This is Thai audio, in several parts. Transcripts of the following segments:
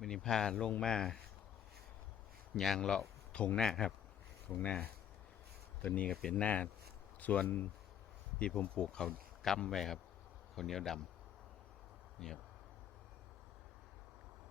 มินิพาลงมายางเลาะทงหน้าครับทงหน้า ตัวนี้ก็เป็นหน้า ส่วนที่ผมปลูกเขากำไว้ครับเขาเนียวดำเนี่ยครับ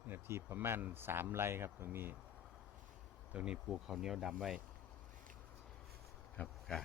เนื้อที่ประมาณสามไร่ครับ ตรงนี้ ตรงนี้ปลูกเขาเนียวดำไว้ ครับก็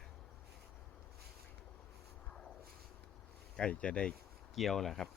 ใกล้จะได้เกี่ยวแล้วครับ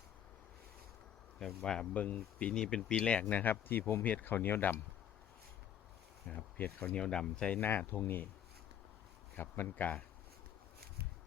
แต่ว่าเบิงปีนี้เป็นปีแรกนะครับ ที่ผมเฮ็ดข้าวเหนียวดำนะครับเฮ็ดข้าวเหนียวดำใช้หน้าทงนี้ครับมันกะ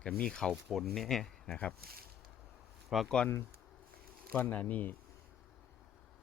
ก็มีเข่าปนเนี่ยนะครับเพราะก่อนก่อนหน้านี้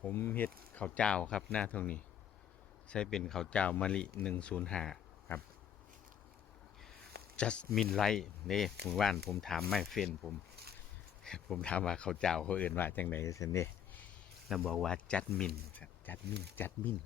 ผมเฮ็ดข้าวเจ้าครับหน้าทงนี้ ใช้เป็นข้าวเจ้ามะลิหนึ่งศูนย์ห้าครับจัสมินไลท์นี่ผมว่านผมถามไม่เฟนผม ผมถามว่าเขาเจ้าเขาเอื่นว่าจังไหนสินเด้เราบอกว่าจัดมินจัดมินจัดมิน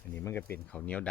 อันนี้มันก็เป็นข้าวเหนียวด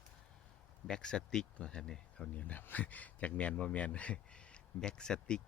ำแบ็กสติกว่าท่านนี่ข้าวเหนียวดำจากแมนบ่แมนแบ็กสติก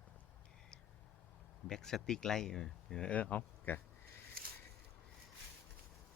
แบ็กสติกไล่เออเออเอากะ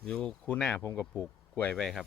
อยู่คู่หน้าผมก็ปลูกกล้วยไว้ครับ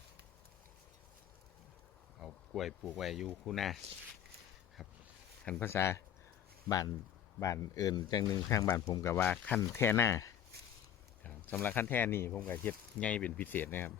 เอากล้วยปลูกไว้อยู่คู่หน้าครับทันภาษา บ้านบ้านเอื่นจังหนึ่งทางบ้านผมกับว่าขั้นแท่หน้าสำหรับขั้นแท่นี่ผมก็เฮ็ดง่ายเป็นพิเศษนะครับ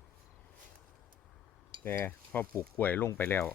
แต่พอปลูกกล้วยลงไปแล้ว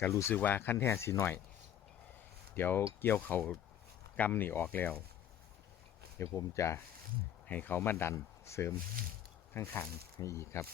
ก็รู้สึกว่าขั้นแท่สิหน่อย เดี๋ยวเกี่ยวเขากำนี่ออกแล้ว เดี๋ยวผมจะให้เขามาดันเสริมข้างขางๆให้อีกครับ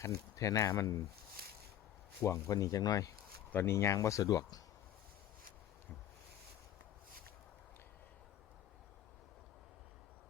ขั้นแท่หน้ามันกว้างกว่านี้จังน้อย ตอนนี้ยางบ่สะดวก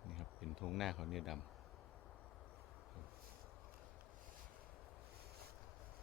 นี่ครับ เป็นทงหน้าเขาเนี่ยดำ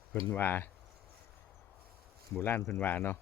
เพิ่นว่าโบราณเพิ่นว่าเนาะ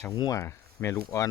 ถ้างัวแม่ลูกอ่อน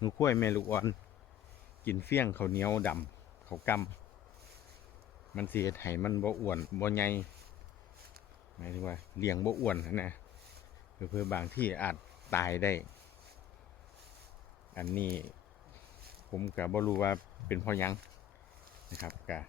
งูข้วยแม่ลูกอ่อน กินเฟี้ยงเขาเหนียวดำเขากำมันเฮ็ดให้มันบ่อ้วนบ่ใหญ่หมายถึงว่าเลี้ยงบ่อ้วนหั้นนะเพื่อบางที่อาจตายได้ อันนี้ ผมก็บ่รู้ว่าเป็นพราะหยังนะครับกับ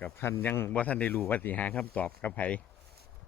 กับท่านยังว่าท่านได้รู้ว่าสิหาคำตอบกับไผ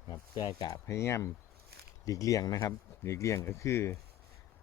ครับแจ้กะพยายามหลีกเลี่ยงนะครับหลีกเลี่ยงก็คือ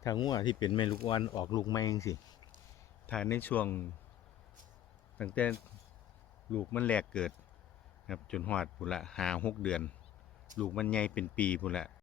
ถ้างัวที่เป็นแม่ลูกอ่อนออกลูกไม่เองสิถ้าในช่วงตั้งแต่ลูกมันแรกเกิด ครับจนหอดพุ่นละหาหกเดือน ลูกมันใหญ่เป็นปีพุ่นละ